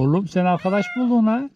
Oğlum sen arkadaş buldun ha.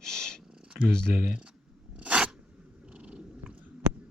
Şş, gözleri.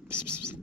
Pis pis pis.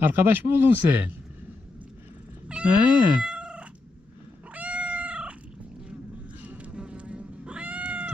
Arkadaş mı buldun sen? He.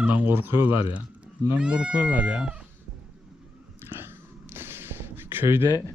Bundan korkuyorlar ya. Bundan korkuyorlar ya. Köyde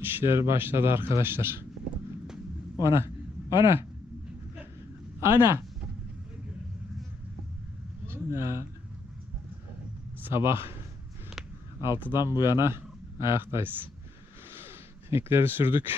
işler başladı arkadaşlar. Ana. Ana. Ana. Şimdi ha, sabah 6'dan bu yana ayaktayız. İlkleri sürdük.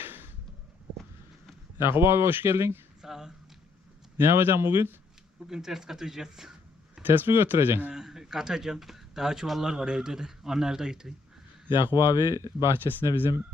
Yakup abi hoş geldin. Sağ ol. Ne yapacaksın bugün? Bugün ters katacağız. Ters mi götüreceksin? Ee, katacağım. Daha çuvallar var evde de. Onları da getireyim. Yakup abi bahçesine bizim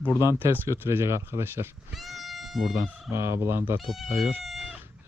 buradan ters götürecek arkadaşlar. Buradan. Ablan da topluyor.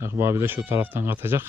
Yakup abi de şu taraftan atacak.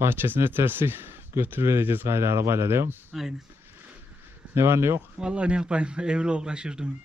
Bahçesine tersi götür vereceğiz gayrı arabayla değil mi? Aynen. Ne var ne yok? Vallahi ne yapayım evle uğraşırdım.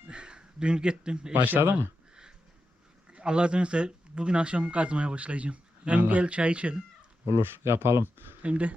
Dün gittim. eşya Başladı var. mı? Allah dönse bugün akşam kazmaya başlayacağım. Hem Allah. gel çay içelim Olur yapalım. hem de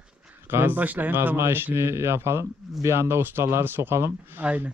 Gaz, başlayayım, gazma tamam, işini yapalım. Bir anda ustaları sokalım. aynen.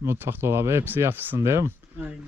Mutfak dolabı hepsi yapsın değil mi? Aynen.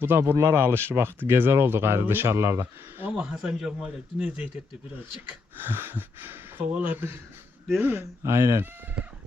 Bu da buralara alışır baktı. Gezer oldu gayrı dışarılarda. Ama Hasan ya dün eziyet etti birazcık. Kovaladı. Değil mi? Aynen.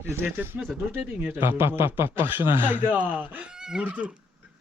Eziyet etmezse dur dediğin yerde Bak bak bak bak bak şuna. Hayda. Vurdu.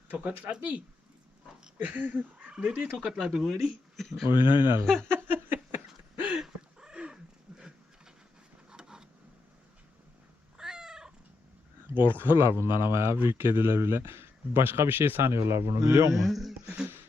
Tokatladı. ne diye tokatladı bu hani? Oyun oynarlar. Korkuyorlar bundan ama ya büyük kediler bile. Başka bir şey sanıyorlar bunu biliyor musun?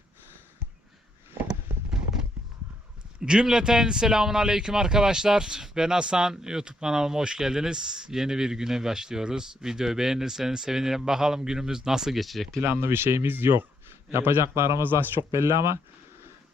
Cümleten selamun aleyküm arkadaşlar. Ben Hasan. YouTube kanalıma hoş geldiniz. Yeni bir güne başlıyoruz. Videoyu beğenirseniz sevinirim. Bakalım günümüz nasıl geçecek. Planlı bir şeyimiz yok. Yapacaklarımız az çok belli ama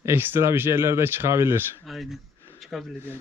ekstra bir şeyler de çıkabilir. Aynen. Çıkabilir yani.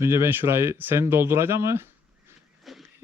Önce ben şurayı sen dolduracağım mı?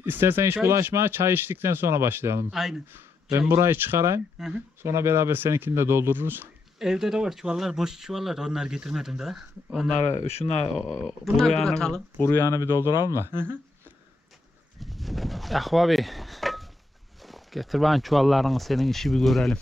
İstersen hiç Çay- bulaşma. Çay içtikten sonra başlayalım. Aynen. Ben Çay- burayı çıkarayım. Hı hı. Sonra beraber seninkini de doldururuz. Evde de var çuvallar, boş çuvallar da onlar getirmedim daha. Onları şuna o- Bunları kuru bir dolduralım da. Hı hı. Yakup abi. Getir bana çuvallarını senin işi bir görelim.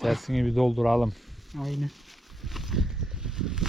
Tersini bir dolduralım. Aynen.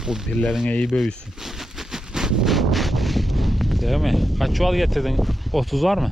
Bu dillerin iyi büyüsün. Değil mi? Kaç çuval getirdin? 30 var mı?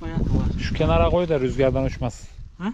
Bayağı var. Şu kenara koy da rüzgardan uçmaz. Ha?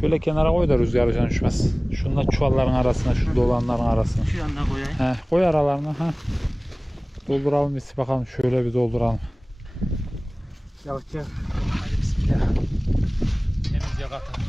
Şöyle kenara koy da rüzgardan uçmaz. Şunla çuvalların arasına, şu dolanların arasına. Şu yanına koyayım. He, koy aralarına. Ha. Dolduralım biz bakalım. Şöyle bir dolduralım. Yavaşça. Hadi bismillah. Temizce katalım.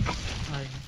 Aynen.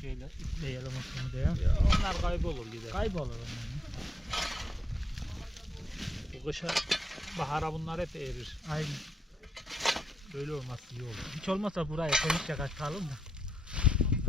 Şöyle ipleyelim aslında ya. Ya onlar kaybolur gider. Kaybolur onlar. Bu kışa bahara bunlar hep erir. Aynen. Böyle olmaz iyi olur. Hiç olmazsa buraya temizce katalım da.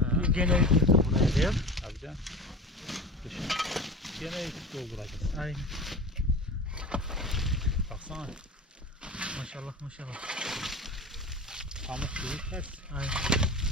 Ha. Gene yıkılsın buraya değil mi? Tabii canım. Kışın gene ekip dolduracağız. Aynen. Baksana. Maşallah maşallah. Pamuk gibi ters. Aynen.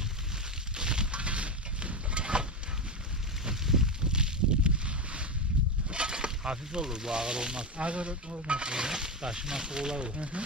Hafif olur bu ağır olmaz. Ağır olmaz. Taşıması kolay olur. Hı hı.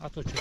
At o çöpü.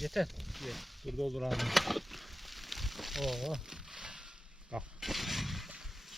Yeter. Dur dolduralım. Oo. Bak.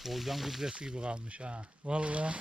Solucan gübresi gibi kalmış ha. Vallahi.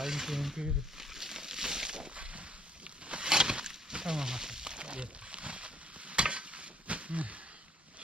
Aynı seninki gibi. Tamam Hasan. Yeter.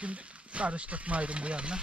Şimdi karıştırmaydım bu yanına.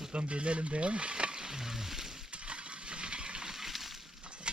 Buradan bölelim değil mi?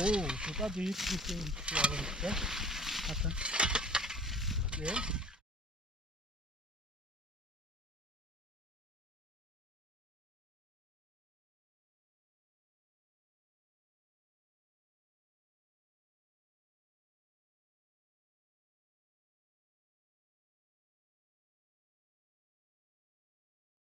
Oo, şu da büyük bir şey şu alanımızda. Hasan. Değil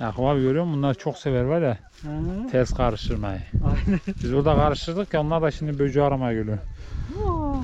Yakup abi görüyor musun? Bunlar çok sever var ya Ha, ters karıştırmayı. Aynen. Biz burada karıştırdık ya onlar da şimdi böceği aramaya geliyor.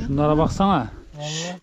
Şunlara baksana. Vallahi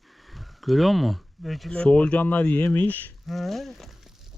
Görüyor musun? böcekler. Soğulcanlar yemiş. Ha,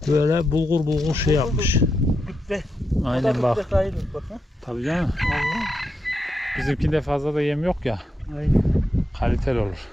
Böyle bulgur bulgur şey yapmış. Gübre. Aynen bak. Tabii canım. Bizimkinde fazla da yem yok ya. Aynen. Kaliteli olur.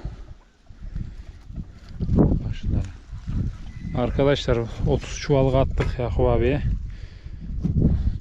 Bak şunlara. Arkadaşlar 30 çuval kattık Yakup abiye.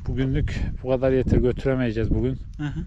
Bugünlük bu kadar yeter götüremeyeceğiz bugün. Hı hı.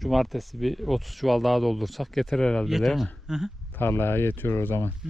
Cumartesi bir 30 çuval daha doldursak yeter herhalde Yeter. değil mi? Hı hı. Tarlaya yetiyor o zaman. hı.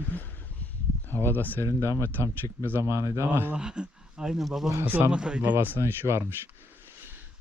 Hava da serindi ama tam çekme zamanıydı ama Vallahi. Aynen babamın Hasan olmasaydı. babasının işi varmış.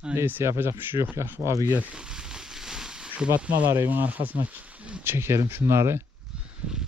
Aynen. Neyse yapacak bir şey yok ya. Abi gel. Şu batmaları evin arkasına çekelim şunları.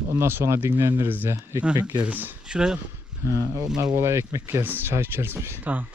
Ondan sonra dinleniriz ya. Ekmek Hı yeriz. Şuraya. Ha, onlar kolay ekmek yeriz. Çay içeriz. Tamam.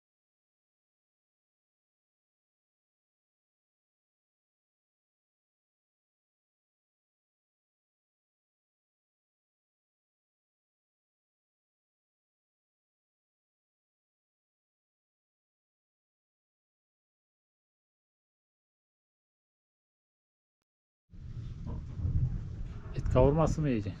Kavurması mı yiyeceksin?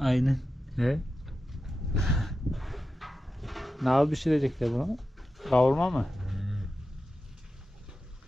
Aynen. Ne? ne abi bir şey diyecekler buna? Kavurma mı?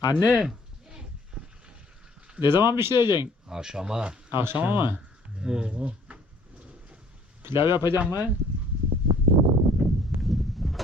Anne! Ne zaman bir şey diyeceksin? Aşama. Akşama mı? Oo. Pilav yapacak mı?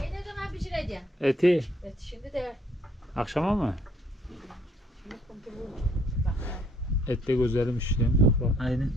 E ne zaman pişireceksin? Eti. Evet, şimdi de Akşama mı? şimdi kumpuru. Bak, Et de güzelmiş değil mi? Bak. Aynen.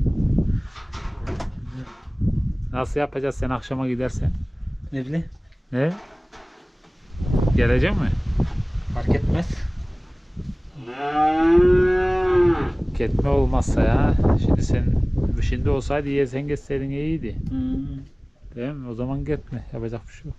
Nasıl yapacağız sen akşama gidersen? Ne bileyim. Ne? Gelecek mi? Fark etmez. Ketme olmazsa ya. Şimdi sen şimdi olsaydı yesen geçseydin iyiydi. Hmm. Değil mi? O zaman gitme. Yapacak bir şey yok.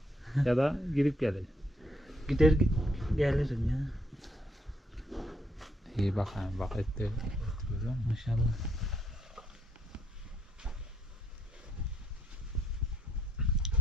ya da gidip gelelim. Gider gi- gelirim ya. İyi bakayım bak et de. Güzel mi? Maşallah.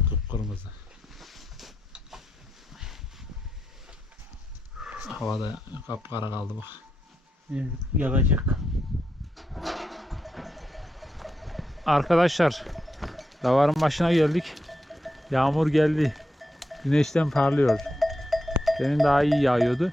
Kıpkırmızı. Havada kapkara kaldı bak. Evet, yağacak. Arkadaşlar davarın başına geldik. Yağmur geldi. Güneşten parlıyor. Demin daha iyi yağıyordu.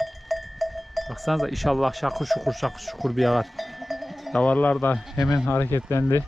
Baksanıza inşallah şakur şukur şakur şukur bir yağar. Davarlar da hemen hareketlendi.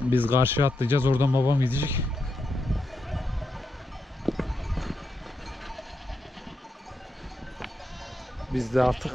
Biz karşıya atlayacağız. Oradan babam gidecek. Biz de artık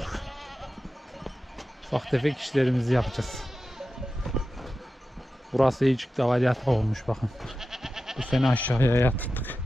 ufak tefek işlerimizi yapacağız. Burası iyice davaliyat olmuş bakın. Bu sene aşağıya yatırdık.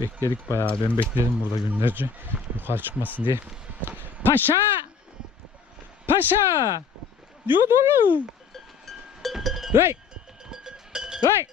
Bekledik bayağı. Ben bekledim burada günlerce. Yukarı çıkmasın diye. Paşa! Paşa! Diyor dolu. Hey! Hey!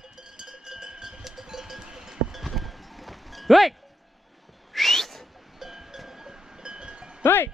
Hey! Şşt! Hey!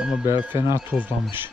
Ama be fena tozlanmış.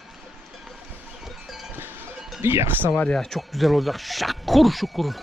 Bir yaksa var ya çok güzel olacak. Şakur şukur.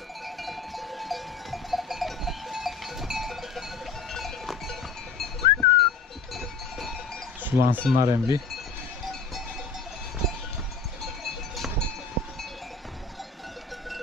Sulansınlar hem bir.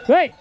Hey!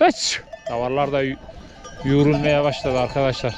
Aç! Davarlar da yoğrulmaya başladı arkadaşlar.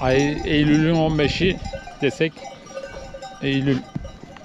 Ay Eylül'ün 15'i desek Eylül,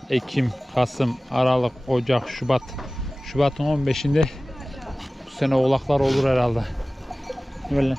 Ekim, Kasım, Aralık, Ocak, Şubat. Şubat'ın 15'inde bu sene oğlaklar olur herhalde. Böyle.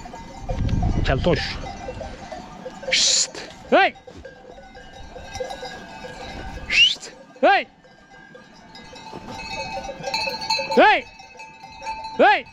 Keltoş. Şşt. Hey! Şşt. Hey! Hey! Hey!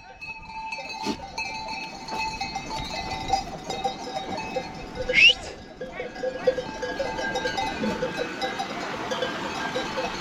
Şşt.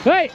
Hey!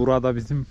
Burada bizim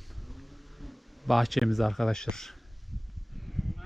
bahçemiz arkadaşlar.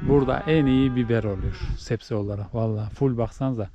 Burada en iyi biber oluyor sebze olarak. Valla full baksanıza.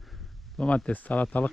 Domates, salatalık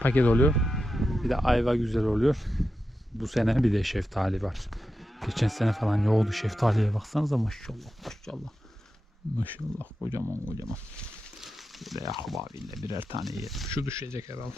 paket oluyor. Bir de ayva güzel oluyor. Bu sene bir de şeftali var. Geçen sene falan yoğdu şeftaliye baksanıza maşallah maşallah. Maşallah kocaman kocaman. Böyle Yakup birer tane yiyelim. Şu düşecek herhalde.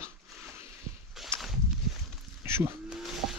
Şu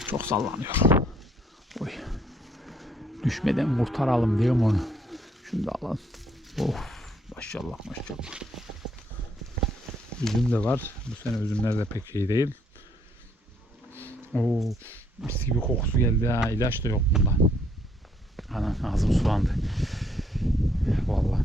çok sallanıyor. Oy. Düşmeden kurtaralım diyorum onu. Şunu da alalım. Of maşallah maşallah. Üzüm de var. Bu sene üzümler de pek iyi değil. Oo, mis gibi kokusu geldi ha. İlaç da yok bunda. Ana ağzım sulandı. Vallahi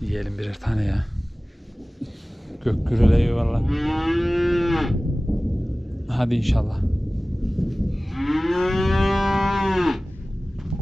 yiyelim birer tane ya. Gök gürüleyi valla. Hadi inşallah.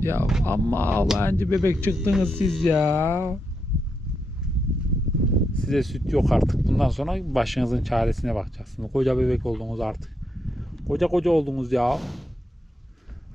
Ya ama Allah'ıncı bebek çıktınız siz ya. Size süt yok artık. Bundan sonra başınızın çaresine bakacaksınız. Koca bebek oldunuz artık. Koca koca oldunuz ya.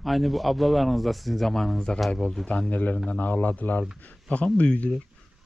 Aynı bu ablalarınız da sizin zamanınızda kayboldu. Annelerinden ağladılar. Bakın büyüdüler.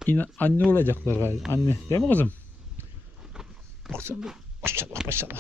Yine anne olacaklar galiba. Anne değil mi kızım? Baksana. Maşallah maşallah.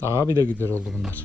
Daha bir de gider oldu bunlar.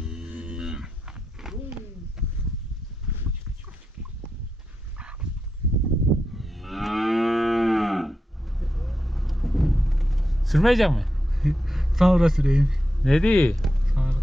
Sürmeyecek mi? Sonra süreyim. Ne değil? Sonra.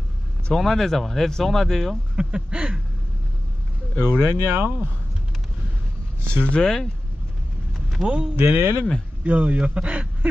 Sonra ne zaman? Hep sonra diyor. Öğren ya. Sür de. Oo. Deneyelim mi? Yo yo.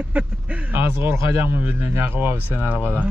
Az korkacak mı bildin Yakup abi sen arabada?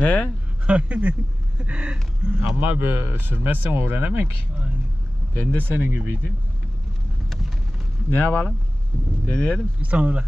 Ne? Aynen. Ama böyle sürmezsen öğrenemek. Aynen. Ben de senin gibiydim. Ne yapalım? Deneyelim. Sonra.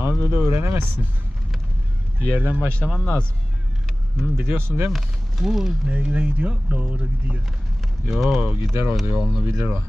Ama böyle öğrenemezsin. Bir yerden başlaman lazım. Hı, biliyorsun değil mi? Bu nereye gidiyor? Doğru gidiyor. Yo gider o yolunu bilir o.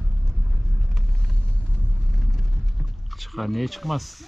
Çıkar niye çıkmaz?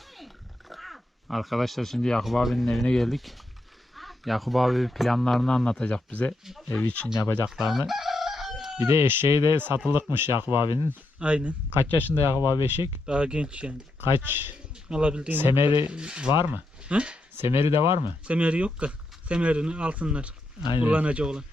Arkadaşlar şimdi Yakup abinin evine geldik. Yakup abi planlarını anlatacak bize. Ev için yapacaklarını. Bir de eşeği de satılıkmış Yakup abinin. Aynen. Kaç yaşında Yakup abi eşek? Daha genç yani. Kaç Alabildiğini. semeri var mı? Hı? Semeri de var mı? Semeri yok da. Semerini alsınlar. Aynen. Kullanıcı olan.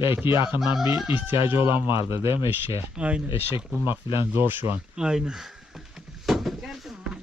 Belki yakından bir ihtiyacı olan vardır değil mi eşeğe? Aynen. Eşek bulmak falan zor şu an. Aynen.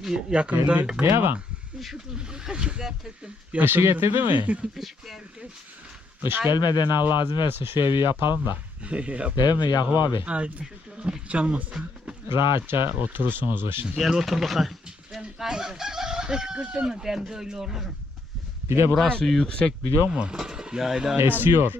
Y- Yakında. Geldi. Ne yapan? Şu kaşı getirdim. Işık getirdi mi? Kış gelmeden Allah izin verirse şu evi yapalım da. Değil mi Yakup abi? Aynen. Çalmazsa. Rahatça oturursunuz kışın. Gel otur bakayım. Ben gayrı. Mı ben böyle olurum. Bir de burası yüksek biliyor musun? Yayla Esiyor.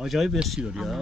acayip esiyor ya.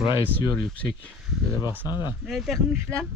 Burası esiyor yüksek. Böyle baksana da. Ne demiş lan?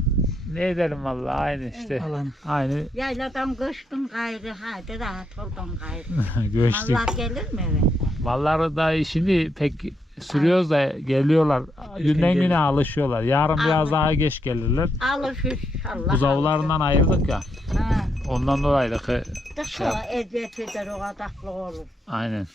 Ne edelim vallahi aynı işte. Alan. Aynı. Yayladan kıştın gayrı. Hadi rahat oldun gayrı. göçtük. Allah gelir mi eve? Vallahi da şimdi pek sürüyoruz da geliyorlar. Günden güne alışıyorlar. Yarın biraz daha geç gelirler. Alış inşallah. Buzavlarından ayırdık ya. Ha. Ondan dolayı da ki- Dışı eziyet eder o kadaklı olur. aynen.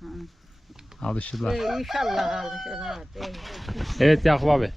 Hı. Alışırlar. Ee, inşallah alışır. Evet Yakup abi.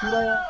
Şuraya.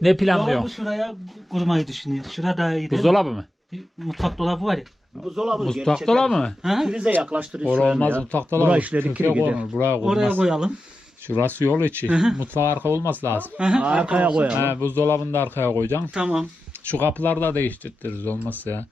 Ne planlıyor? Dolabı şuraya kurmayı düşünüyor. Şurada iyi değil mi? Buzdolabı mı? Bir Mutfak dolabı var ya. Buzdolabı Mutfak dolabı mı? Ha? Prize yaklaştırıyorsun. Orada olmaz mutfak dolabı. Buraya işleri Köşeye kiri gider. Buraya Oraya konmaz. koyalım. Şurası yol içi. Mutfak arka olması lazım. Arkaya koyalım. He, buzdolabını da arkaya koyacaksın. Tamam. Şu kapıları da değiştiririz olmazsa ya.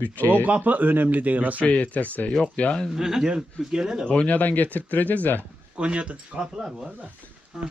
Bütçeyi, O kapı önemli değil bütçe Hasan. yeterse. Yok ya. Gel, gel hele. Konya'dan getirttireceğiz ya. Konya'da. Kapılar var da. Hı hı.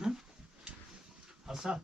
Hasan.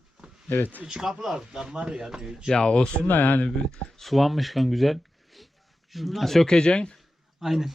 Evet. İç kapılardan var yani. Ya olsun da yani bir suvanmışken güzel. Şunlar Sökeceksin. Aynen.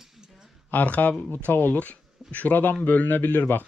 Arka mutfak olur. Şuradan bölünebilir bak.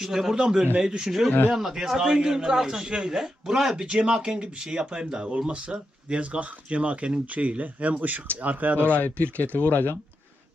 işte buradan bölmeyi düşünüyorum. Tezgahın Atın yerine kalsın şöyle. Buraya bir cemaken gibi bir şey yapayım da olmazsa tezgah cemakenin şeyiyle hem ışık arkaya da Orayı pirketi vuracaksın.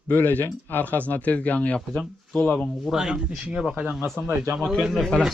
Böleceksin. Arkasına tezgahını yapacaksın. Dolabını kuracaksın. Aynen. işine bakacaksın. Hasan dayı cam Vallahi önüne en falan.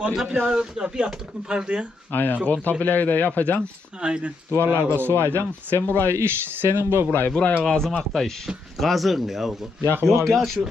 Bir, bir yaptık mı pardıya? Aynen. Çok Kontabileyi de yapacaksın. Aynen. Duvarlarda Ha, suvayacaksın. Sen burayı iş, senin bu burayı. Burayı kazımak da iş. Kazığın ya o. Yakup Yok abi, ya şu,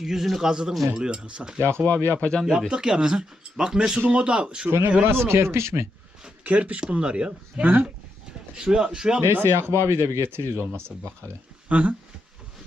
yüzünü kazıdın mı oluyor Hasan? Yakup abi yapacaksın dedi. Yaptık ya biz. Bak Mesut'un o da şu. Eve burası kerpiç mi? Kerpiç bunlar ya. Hı hı. Şuya, şuya mı Neyse lan? Yakup abi de bir getiririz olmazsa bir bak hadi. Hı hı.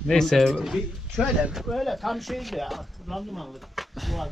Neyse Bir şöyle böyle tam şeydi ya. Randımanlık.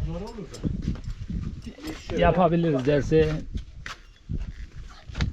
Zor olur da. Yapabiliriz derse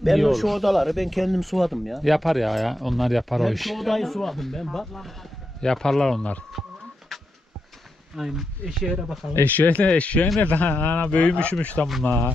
Ben iyi o olur. şu odaları ben kendim suladım ya. yapar ya ya. Onlar yapar o Ben iş. şu odayı suladım ben bak. Yaparlar onlar. Aynen. Eşeğe bakalım. Eşeğe ne eşeğe ne daha ana büyümüşmüş da bunlar.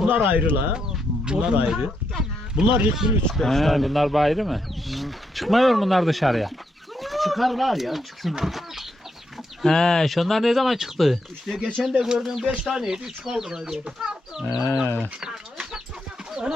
Bunlar ayrı la. Bunlar ayrı. Bunlar hiç üç beş He, tane. bunlar bayırı mı? Çıkmıyor bunlar dışarıya. Çıkarlar ya çıksınlar. He, şunlar ne zaman çıktı? İşte geçen de gördüğüm beş taneydi. Üç kaldı ayrı orada. He.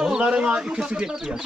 Onların ha ikisi gitti ya.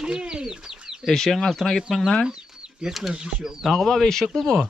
Eşeğin altına gitmen lan. Geçmez bir şey yok. Yakup abi eşek bu mu?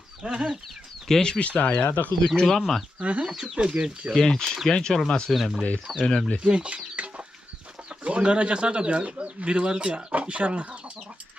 Gençmiş daha ya. Dakika küçük ama. Hı hı. Küçük de genç ya. Genç. Genç olması önemli değil. Önemli. Genç. Garajasa da ya, biri vardı ya inşallah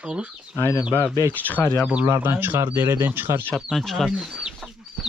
olur. Aynen be- belki çıkar ya buralardan çıkar, dereden çıkar, çattan çıkar. Aynen.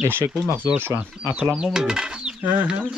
Eşek bulmak zor şu an. Akılan bu muydu? Hı hı.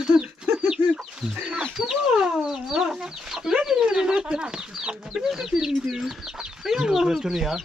Yok, Götür ya.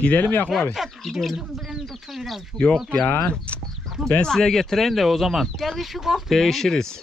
Gidelim Yakup abi. Gidelim. Yok ya. Ben size getireyim de o zaman değişiriz.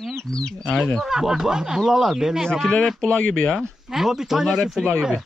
Aynen. Bu, bu, bulalar belli ya. Bizimkiler hep bula gibi ya. Yo bir tanesi Onlar hep bula Firik de. gibi.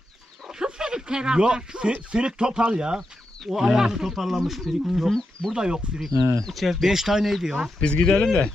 Şu ferik herhalde. Yok Şu fi, Firik topal ya. O ayağını toparlamış Firik yok. Burada yok Firik. He. İçeride. Beş taneydi ya. Biz gidelim de.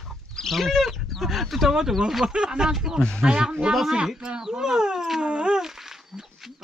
Tutamadım ama. Ama şu ayağım O da yanına yaptı.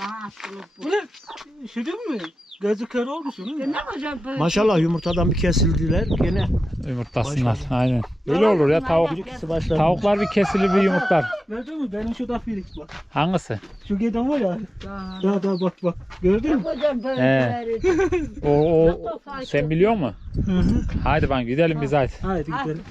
Bana asılıp bu. Bu ne? Şey değil mi? Gözü kör olmuşsun değil mi? Ne böyle. Maşallah yumurtadan bir kesildiler. Gene Yumurtlasınlar. Aynen. Öyle olur ya tavuk. ikisi başladı. Tavuklar bir kesilir bir yumurtlar. Gördün mü? Benim şurada filik bak. Hangisi? Şu geden var ya. Ya, Daha daha bak bak. Gördün mü? Güzel böyle. He. böyle. O, o sen biliyor musun? Hı hı. Haydi ben gidelim biz haydi. Haydi gidelim.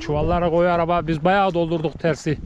Çuvallara koy araba. Biz bayağı doldurduk tersi.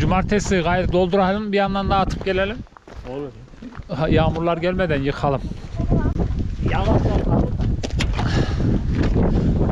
Cumartesi gayrı dolduralım bir yandan da atıp gelelim. Olur. Yağmurlar gelmeden yıkalım.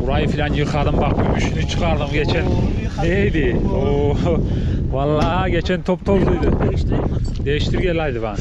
Burayı filan yıkadım bak gümüşünü çıkardım geçen. Neydi? Oo. Vallahi geçen top tozluydu. Değiştir gel haydi bana.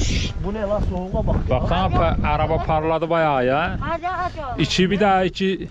Bu ne lan soğuğa bak. Baksana pa- araba parladı bayağı ya. Hadi hadi. İçi bir daha içi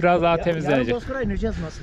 biraz daha Yarın temizlenecek. Bozkır'a ineceğiz nasıl?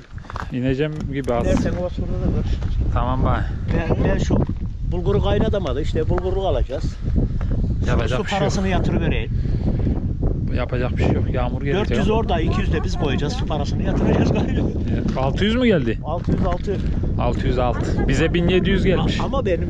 İneceğim gibi az. Dersen o sırada da gör. Tamam bak. Ben, ben şu bulguru kaynatamadı. İşte bulguru alacağız. Yapacak Su bir şey yok. parasını yatırıvereyim. Yapacak bir şey yok. Yağmur gelecek. 400 orada 200 de biz koyacağız. Su parasını yatıracağız galiba. 600 mü geldi? 600 600. 606. Bize 1700 gelmiş. Ama benim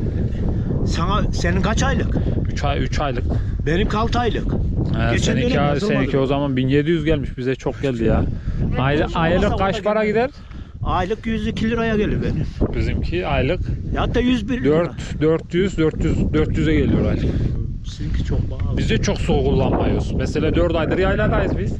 sana senin kaç aylık? 3 ay 3 aylık. Benimki 6 aylık. He, Geçen seninki, dönem yazılmadı. seninki o zaman 1700 gelmiş bize çok geldi ya. Ay, aylık kaç para gider? Aylık 102 liraya gelir benim. Bizimki aylık Ya Hatta 101 lira. 4 400 400 400'e geliyor aylık. Sizinki çok pahalı. Biz de çok su kullanmıyoruz. Mesela 4 aydır yayladayız biz.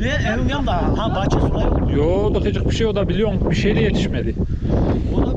Ne evin yanında ha bahçe sulayı oldu. Yo dakicik bir şey o da biliyorsun bir şey de yetişmedi. O da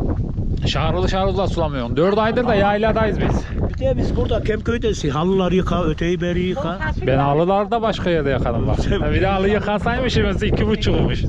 Şarılı şarılı sulamıyorsun. 4 aydır da yayladayız biz. De biz burada Kemköy'de halıları yıka, öteyi beri yıka. Ben halılarda başka yerde yakadım bak. Bir de halı yıkasaymışım iki buçukmuş.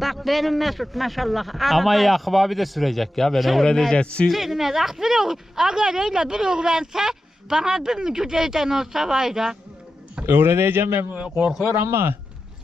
Bak benim Mesut maşallah. Ama arada- Yakup abi de sürecek ya ben öğreneceğim. Siz, Silmez. Ah bir eğer öyle bir öğrense bana bir mücadelen olsa var da. öğreneceğim ben korkuyor ama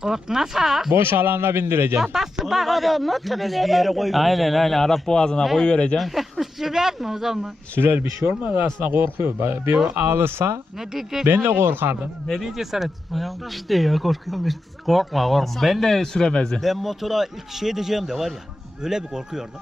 Korkmasa. boş alanda bindireceğim. Babası bağırır motoru Dümdüz bir yere verir. koy. Aynen aynen Arap boğazına koy vereceğim. Sürer mi o zaman? Sürer bir şey olmaz aslında korkuyor. Bir alırsa Ne ben de korkardım. Ne diye cesaret ya? İşte ya korkuyorum biraz. Korkma korkma. Ben de süremezdim. Ben motora ilk şey diyeceğim de var ya. Öyle bir korkuyordum.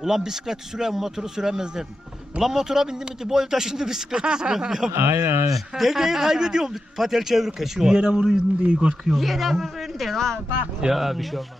Ulan bisikleti süren motoru süremez derdim. Ulan motora bindim mi boyum şimdi bisikleti süremiyorum. Aynen aynen. Dengeyi kaybediyorum. Patel çevir Bir kaşıyor. yere vuruyordun diye korkuyorum. Yere ya. vurun der ha bak. Ya bir şey olmaz.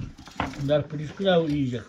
Bunlar pirinç pilav yiyecek.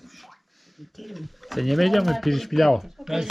Sen yemeyecek misin pirinç pilav? Pek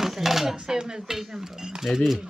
sevmez değilim bunu. Ne değil?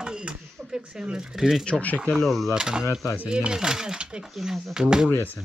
O pek sevmez. Pirinç çok şekerli olur zaten Mehmet abi sen Yemez yeme. yemez pek yemez o. Bulgur yesen.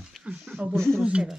O bulguru sever.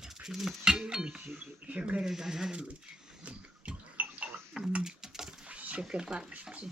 Şeker varmış bizim.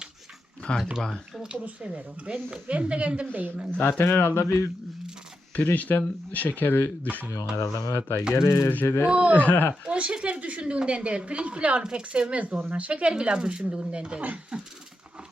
Hadi bakalım. Kuru kuru severim. Ben de, ben de kendim de yemem. Zaten herhalde bir pirinçten şekeri düşünüyorsun herhalde Mehmet dayı. Geri her şeyde O, o şeker düşündüğünden değil. Pirinç pilavını pek sevmezdi onlar. Şeker pilav düşündüğünden değil.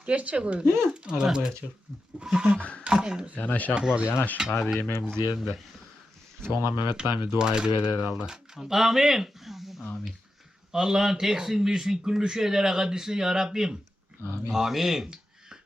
Gerçek öyle. Arabaya çarp. Evet. yanaş Yakup abi yanaş. Hadi yemeğimizi yiyelim de. Sonra Mehmet dayı bir dua ediverir herhalde. Amin. Amin. Allah'ın teksin bilsin küllü şeylere kadisin ya Rabbim. Amin. Amin.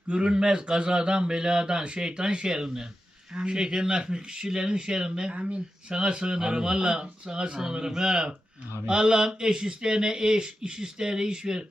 Görünmez kazadan, beladan, şeytan şerrinden. Amin. Şeytanlaşmış kişilerin şerrinden. Amin. Sana sığınırım Allah. Sana sığınırım ya Rabbi. Amin. Allah'ım eş isteyene eş, iş isteyene iş ver.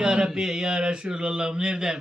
Ya Rabbi, ya Resulallah'ım nereden?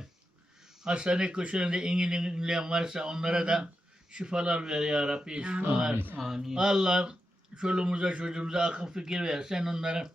Hastane köşelerinde ingin inleyen varsa onlara da şifalar ver ya Rabbi. Şifalar. Amin. Amin. Allah'ım çoluğumuza çocuğumuza akıl fikir ver. Sen onları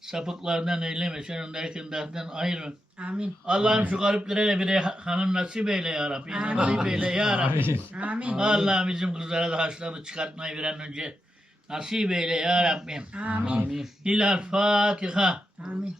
sapıklardan eyleme. Sen onları kendinden ayırma. Amin. Allah'ım şu gariplere de bir hanım nasip eyle ya Rabbi. Nasip eyle ya Rabbi. Amin. Amin. Allah'ım bizim kızlara da haçlarını çıkartmayı bir an önce nasip eyle ya Rabbim. Amin. Amin. İlal Fatiha. Amin.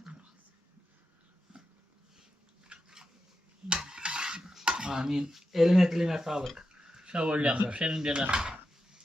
Amin. Eline diline sağlık. Sağ ol Yakup senin de lan.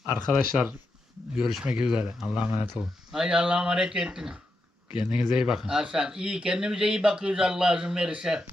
Arkadaşlar görüşmek üzere. Allah'a emanet olun. Haydi Allah'a emanet ettin. Kendinize iyi bakın. Hasan iyi kendimize iyi bakıyoruz Allah izin verirse.